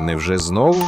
Невже знову?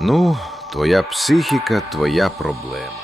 Ну, твоя психіка, твоя проблема.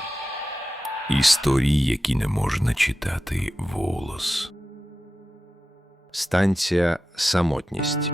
Історії, які не можна читати волос. Станція самотність.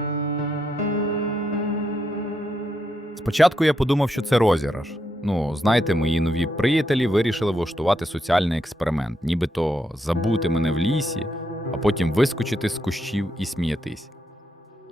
Спочатку я подумав, що це розіграш. Ну, знаєте, мої нові приятелі вирішили влаштувати соціальний експеримент, нібито забути мене в лісі, а потім вискочити з кущів і сміятись.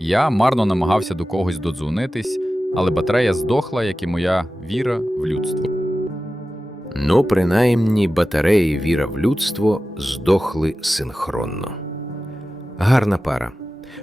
Я марно намагався до когось додзвонитись, але батарея здохла, як і моя віра в людство. Ну, принаймні, батареї віра в людство здохли синхронно. Гарна пара.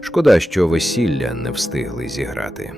Шкода, що весілля не встигли зіграти.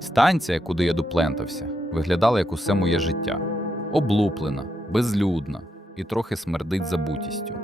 Станція, куди я доплентався, виглядала як усе моє життя: облуплена, безлюдна і трохи смердить забутістю.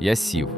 Я сів,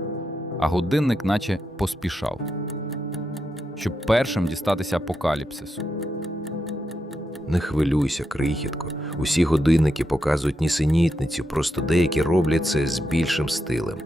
а годинник наче поспішав, щоб першим дістатися апокаліпсису. Не хвилюйся, крихітко. Усі годинники показують нісенітницю, просто деякі роблять це з більшим стилем.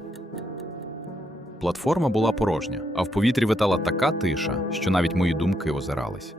Платформа була порожня, а в повітрі витала така тиша, що навіть мої думки озирались.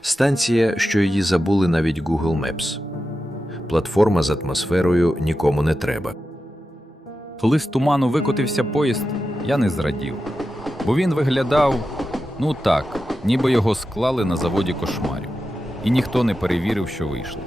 Станція, що її забули навіть Google Maps. Платформа з атмосферою нікому не треба. Коли з туману викотився поїзд, я не зрадів, бо він виглядав ну так, ніби його склали на заводі кошмарів, і ніхто не перевірив, що вийшло.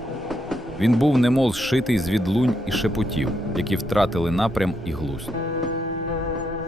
Він був немов зшитий з відлунь і шепотів, які втратили напрям і глузд.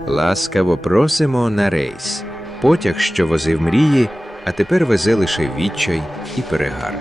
Ласкаво просимо на рейс. Потяг, що возив мрії, а тепер везе лише відчай і перегар.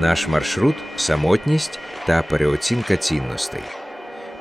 Наш маршрут самотність та переоцінка цінностей.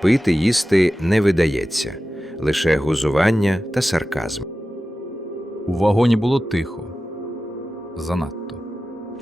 Пити їсти не видається, лише гузування та сарказм. У вагоні було тихо. Занадто.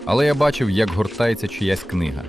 Але я бачив, як гортається чиясь книга,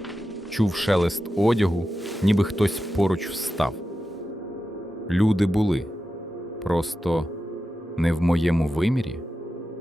чув шелест одягу, ніби хтось поруч встав. Люди були. Просто не в моєму вимірі.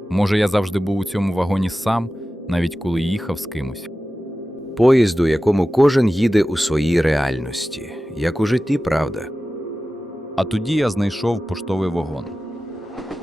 Може, я завжди був у цьому вагоні сам, навіть коли їхав з кимось. Поїзд, у якому кожен їде у своїй реальності, як у житті, правда. А тоді я знайшов поштовий вагон.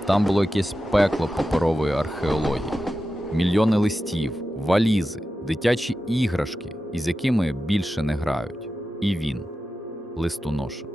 Там було якесь пекло паперової археології, мільйони листів, валізи, дитячі іграшки, із якими більше не грають. І він листоноша.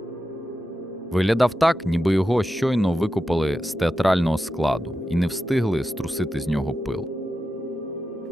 Виглядав так, ніби його щойно викопали з театрального складу і не встигли струсити з нього пил.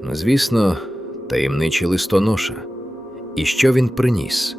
Ну, звісно, таємничий листоноша. І що він приніс?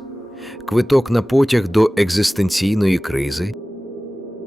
Квиток на потяг до екзистенційної кризи?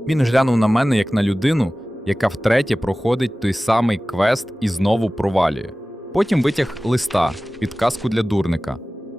Він глянув на мене як на людину, яка втретє проходить той самий квест і знову провалює. Потім витяг листа, підказку для дурника.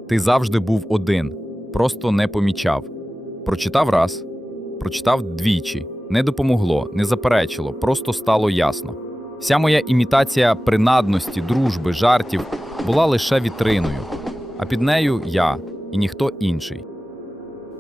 Ти завжди був один, просто не помічав. Прочитав раз, прочитав двічі, не допомогло, не заперечило, просто стало ясно. Вся моя імітація принадності, дружби, жартів була лише вітриною, а під нею я і ніхто інший.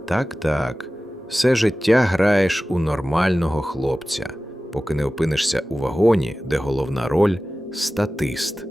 Так, так. Все життя граєш у нормального хлопця, поки не опинишся у вагоні, де головна роль статист.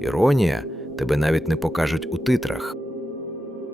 Іронія тебе навіть не покажуть у титрах.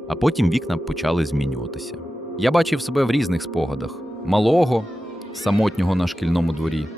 А потім вікна почали змінюватися. Я бачив себе в різних спогадах: малого, самотнього на шкільному дворі,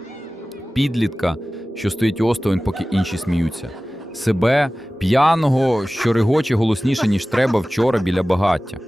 підлітка, що стоїть осторонь, поки інші сміються, себе п'яного, що регоче голосніше, ніж треба вчора біля багаття.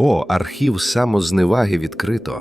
О, архів самозневаги відкрито.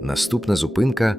Наступна зупинка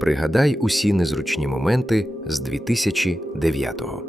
Пригадай усі незручні моменти з 2009-го.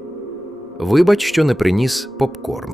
Вибач, що не приніс попкорн.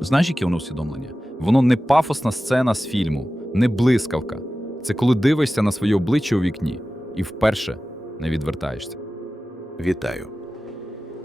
Знаєш, яке воно усвідомлення? Воно не пафосна сцена з фільму, не блискавка. Це коли дивишся на своє обличчя у вікні і вперше не відвертаєшся. Вітаю.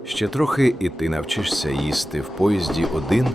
Ще трохи і ти навчишся їсти в поїзді один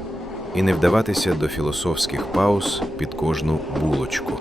і не вдаватися до філософських пауз під кожну булочку.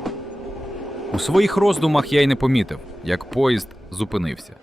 У своїх роздумах я й не помітив, як поїзд зупинився.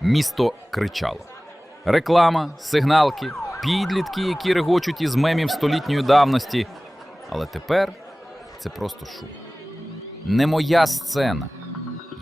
Місто кричало. Реклама, сигналки, підлітки, які регочуть із мемів столітньої давності. Але тепер це просто шум. Не моя сцена.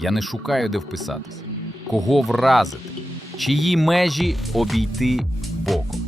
Я не шукаю, де вписатися, кого вразити, чиї межі обійти боком.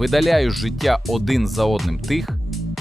Видаляю життя один за одним тих,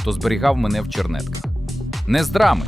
хто зберігав мене в чернетках. Не з драми,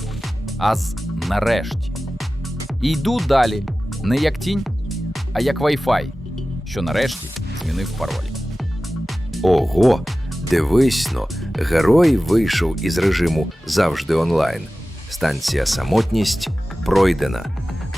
а з нарешті. І йду далі, не як тінь, а як Wi-Fi, що нарешті змінив пароль. Ого, дивись но, герой вийшов із режиму завжди онлайн. Станція самотність пройдена.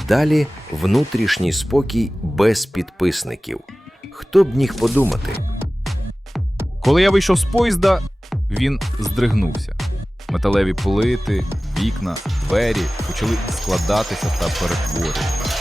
Далі внутрішній спокій без підписників. Хто б міг подумати? Коли я вийшов з поїзда, він здригнувся. Металеві плити, вікна, двері почали складатися та перетворюватися.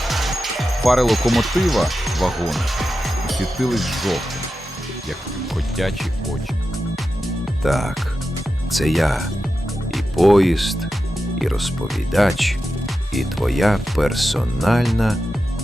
Фари локомотива вагону світились жовтим, як котячі очі. Так, це я, і поїзд, і розповідач, і твоя персональна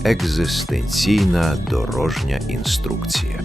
екзистенційна дорожня інструкція.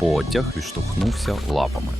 Потяг відштовхнувся лапами.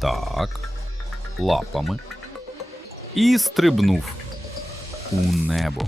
Так, лапами. І стрибнув у небо,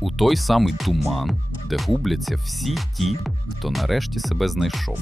у той самий туман, де губляться всі ті, хто нарешті себе знайшов.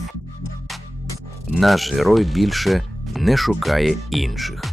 Наш герой більше не шукає інших.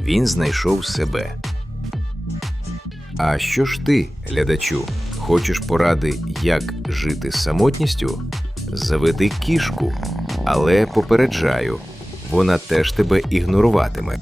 Він знайшов себе. А що ж ти, глядачу, хочеш поради, як жити самотністю? Заведи кішку, але попереджаю, вона теж тебе ігноруватиме.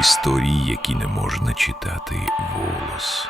Історії, які не можна читати волос.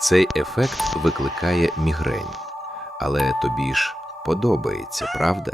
Цей ефект викликає мігрень. Але тобі ж подобається, правда?